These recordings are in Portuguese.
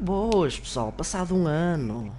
Boas, pessoal. Passado um ano.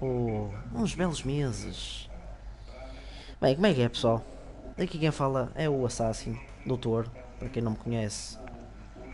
Ou uns belos meses. Bem, como é que é, pessoal? Aqui quem fala é o Assassin, doutor, para quem não me conhece.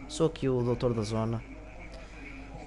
Sou aqui o doutor da zona.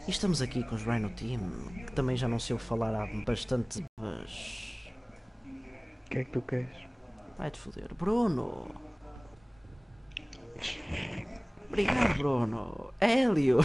E estamos aqui com os Rhino Team, que também já não sei falar há bastante. Mas. O que é que tu queres? Vai-te foder. Bruno! Obrigado, Bruno! Hélio!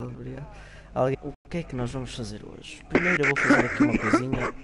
Obrigado. Alguém- O que é que nós vamos fazer hoje? Primeiro eu vou fazer aqui uma coisinha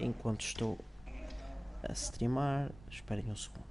enquanto estou a streamar. Esperem um segundo.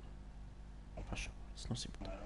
Faz se não se importar.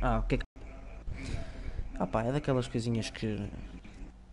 Ah, o que é que. Ah pá, é daquelas coisinhas que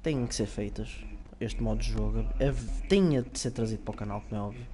têm que ser feitas. Este modo de jogo é, tinha de ser trazido para o canal, como é óbvio.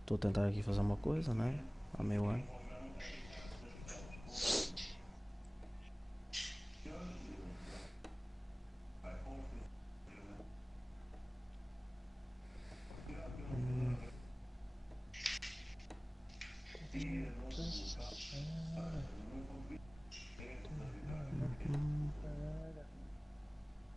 Estou a tentar aqui fazer uma coisa, não é? Há meio ano.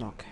Ok.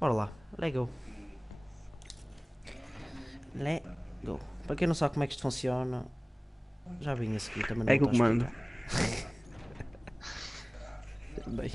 Bora lá. Lego. Lego. Para quem não sabe como é que isto funciona, já vim a seguir também. não É que o comando. bem.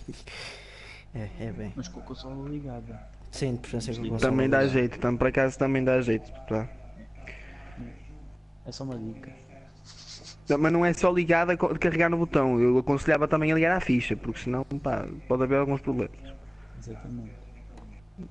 É, é bem. Mas com a consola ligada. Sim, de preferência com a consola Também dá ligada. jeito, tam, por acaso também dá jeito. Tá. É só uma dica. Mas não é só ligada co- de carregar no botão. Eu aconselhava também a ligar à ficha, porque senão pá, pode haver alguns problemas. Exatamente.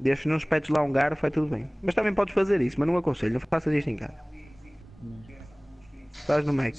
Desde que não espetes lá um garfo, vai tudo bem. Mas também podes fazer isso, mas não aconselho, não faças isto em casa. Faz no Mac.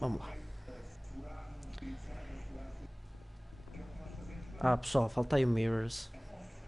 Vamos lá. Ah, pessoal, falta aí o Mirrors.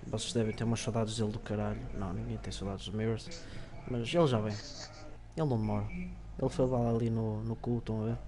Vocês devem ter umas saudades dele do caralho. Não, ninguém tem saudades do Mirrors. Mas ele já vem. Ele não demora. Ele foi lá ali no, no cu, estão a ver?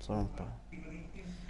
Só um pá.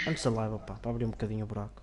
Antes da live, pá, para abrir um bocadinho o buraco.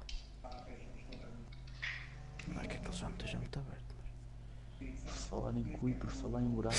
Não é que aquele já não esteja muito aberto. Por falar em cu e por falar em buraco.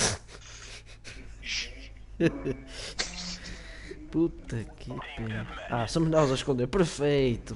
Puta que pena. Ah, somos nós a esconder. Perfeito.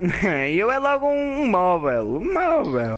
eu é logo um móvel. Um móvel.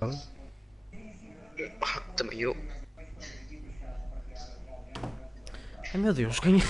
Ah, também eu. Ai meu Deus, ganhei.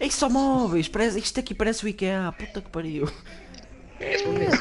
Isto são móveis, parece, isto aqui parece o IKEA, puta que pariu. És uma mesa.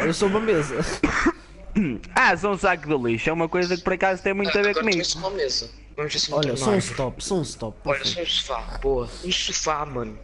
Ah, eu sou uma mesa. Ah, sou um saco de lixo. É uma coisa que por acaso tem muito a ver comigo. uma mesa. Vamos ver se não Olha, sou um stop, sou um stop. Olha, só um sofá. Boa. Um sofá, mano.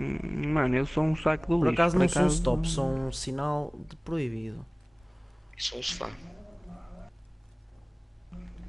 Hum, Mano, eu sou um saco de lixo. Por acaso não sou um acaso- stop, sou um sinal de proibido. Só um sofá.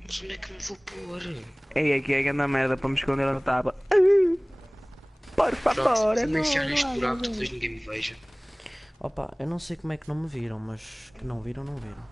Mas onde é que me vou pôr? Ei, aqui é grande merda para me esconder onde estava. Ah, Por favor, é vou-me enfiar neste não. buraco, depois ninguém me veja. Opa, eu não sei como é que não me viram, mas que não viram, não viram.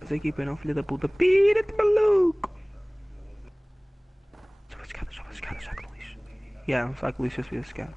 Essa equipa não, filha da puta. Pira-te, maluco. Sobe as escadas, sobe as escadas, saco de lixo. Yeah, de lixo a subir a escada.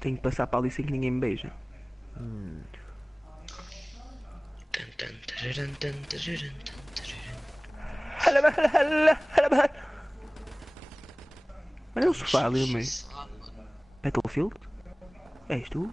Tenho que passar para ali sem que ninguém me beija. Tan, tararam. Olha o sofá ali no meio. Battlefield? És tu?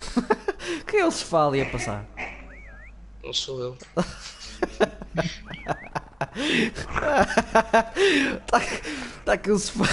Quem é o sofá ali a passar? Não sou eu. Tá, tá o sofá.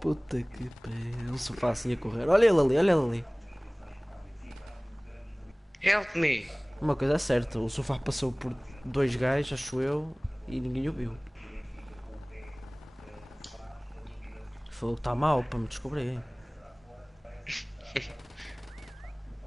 Puta que pariu. O sofá assim a correr. Olha ele ali, olha ele ali. Help me! Uma coisa é certa, o sofá passou por dois gajos, acho eu, e ninguém o viu. Falou que está mal para me descobrir.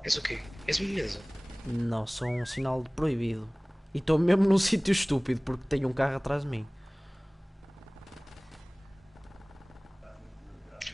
És o quê? És mesa. Não, sou um sinal de proibido. E estou mesmo num sítio estúpido porque tenho um carro atrás de mim.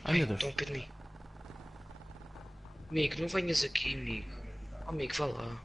Ai meu Deus. Estão de mim. Amigo, não venhas aqui, amigo. Oh, amigo, vá lá.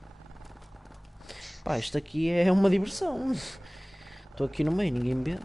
Pá, isto aqui é uma diversão. Estou aqui no meio, ninguém me vê.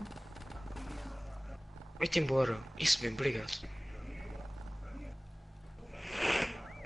Vai-te embora. Isso mesmo, obrigado.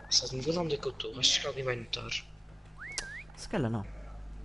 Sabe, vê lá onde é que eu estou. Acho que alguém vai notar. Calhar não.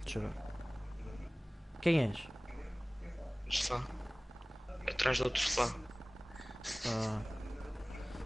Deixa eu ver. Quem és? Sofá. Atrás do outro sofá. Ah.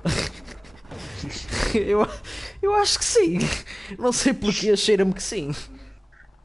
eu, eu acho que sim. Não sei porquê, cheira-me que sim.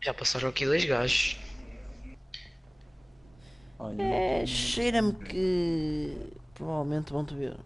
Já passaram aqui dois gajos. Olha, É, cheira-me que provavelmente vão te ver.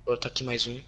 Agora está aqui mais um.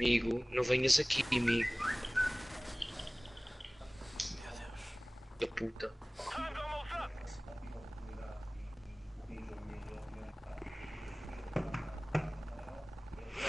Amigo, não venhas aqui, amigo. Da puta.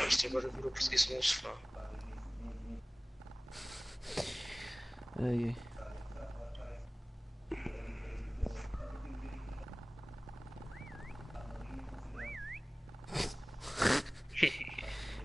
Isto agora virou perseguição ao sofá. Ai, ai.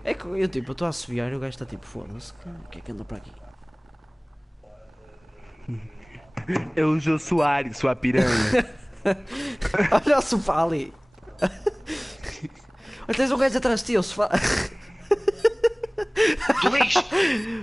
É que eu tipo, eu estou a assobiar e o gajo está tipo, foda-se, o que é que anda para aqui? É o Jô Soares, sua piranha. Olha o sofá ali! Olha, tens um gajo atrás de ti, o sofá! Do lixo!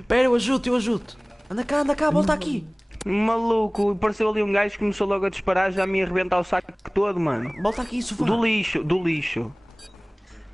Pera, eu ajudo, eu ajudo! Anda cá, anda cá, volta aqui! Maluco, apareceu ali um gajo que começou logo a disparar, já me ia arrebentar o saco todo, mano. Volta aqui, sofá! Do lixo, do lixo.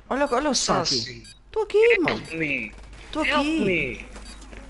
Olha, olha o sofá aqui! Estou aqui, mano! Help me! Estou Help aqui! me!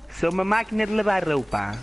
Sou uma máquina de lavar roupa.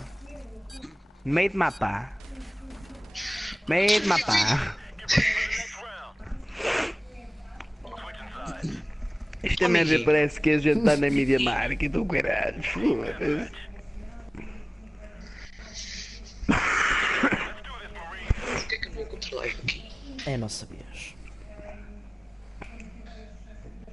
Meio de mapa. Meio de mapa. Esta merda Amiguinho. parece que a gente está na Media Market do caralho. Foda-se. Aqui? É, não sabias.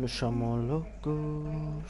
Nos chamam loucos.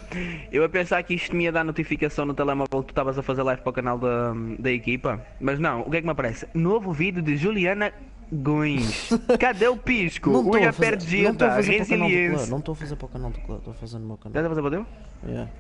Eu a pensar que isto me ia dar notificação no telemóvel que tu estavas a fazer live para o canal da, da equipa. Mas não, o que é que me aparece? Novo vídeo de Juliana Goins. Cadê o pisco? Não Unha a fazer, não perdida, o clã. resiliência. Não estou a fazer para o canal do clã, estou a fazer no meu canal. Estás a fazer para teu? Yeah.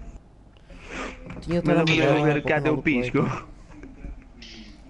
Tinha Mas eu ver o cadê o pisco.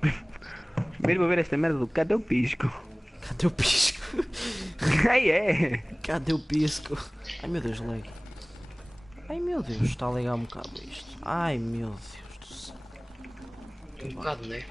Primeiro vou ver esta merda do cadê o pisco. Cadê o pisco? Ai é. Cadê o pisco? Ai meu Deus, lag. Ai meu Deus, está a ligar um bocado isto. Ai meu Deus do céu. Um bocado, né?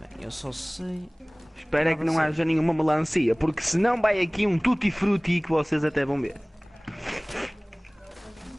Bem, eu só sei. Espero é que não haja nenhuma melancia, porque senão vai aqui um tutti frutti que vocês até vão ver.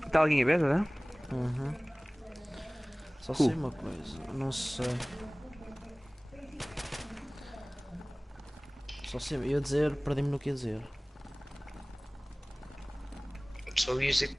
Está alguém a ver, né? Uhum. Só Uh. sei uma coisa, não sei. Só sei, eu ia dizer, perdi-me no que ia dizer. Só ia dizer.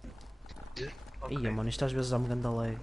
Ok. Ia, mano, isto às vezes dá-me grande lag.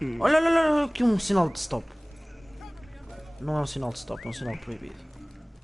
Hum. Olha, olha, olha, olha, aqui um sinal de stop. Não é um sinal de stop, é um sinal proibido.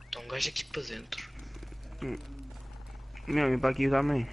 Está um gajo aqui para dentro. Meu, e para aqui também.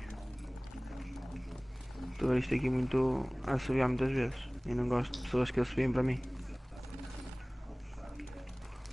Estou a ver isto aqui muito a assobiar muitas vezes. E não gosto de pessoas que assobiem para mim.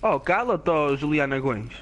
Oh, cala-te, oh, Juliana Goins.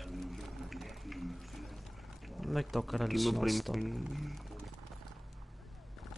Onde é que está o caralho Aqui do o meu primo. stop?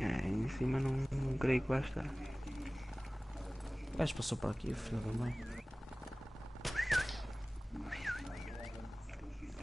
É, em cima não, não creio que vai estar. O gajo passou por aqui, filho da mãe.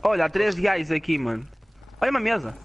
Olha, há três gajos aqui, mano. Olha uma mesa.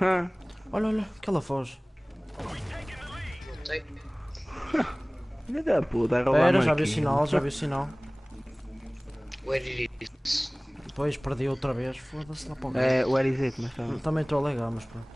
Hã? Olha, olha, que ela foge. Filha da puta, a roubar Espera, já vi o sinal, já vi o sinal. Where is? Depois perdi outra vez, foda-se lá para o gajo. É, o Erizete, mas está. Também estou a legal, mas pronto.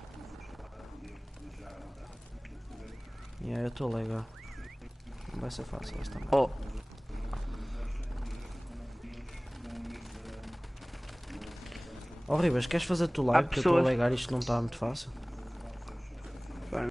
Yeah, eu estou a legal. Não vai ser fácil esta merda. Oh, Oh Ribas, queres fazer tu live? Há Que eu estou a pessoas- legar isto não está muito fácil.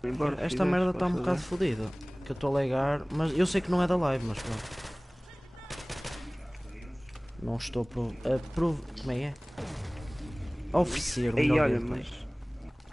importa, se Esta merda está um bocado fodida. Que eu estou a legar, mas eu sei que não é da live, mas pronto. Não estou a prov... a prov... Como é que é? Oferecer, o Ei, melhor olha, dele, mas.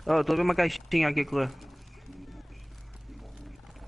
Oh, estou a ver uma caixinha aqui a correr.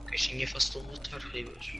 Caixinha é de lutar, Ribas.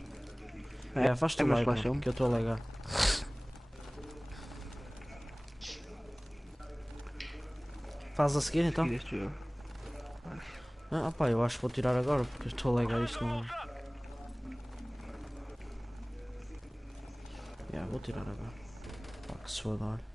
É, faz tu é, um. que eu estou a alegar. Faz a seguir então? Ah pá, eu acho que vou tirar agora porque estou a alegar isto não. Yeah, vou tirar agora. Pá, que suador.